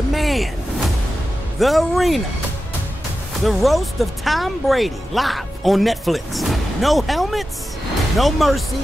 the man, the arena, the roast of Tom Brady live on Netflix. No helmets, no mercy,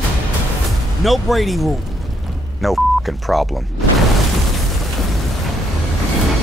no Brady rule. No fing problem.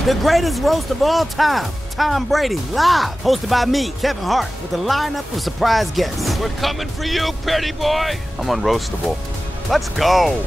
The greatest roast of all time, Tom Brady, live, hosted by me, Kevin Hart, with a lineup of surprise guests. We're coming for you, pretty boy. I'm unroastable. Let's go.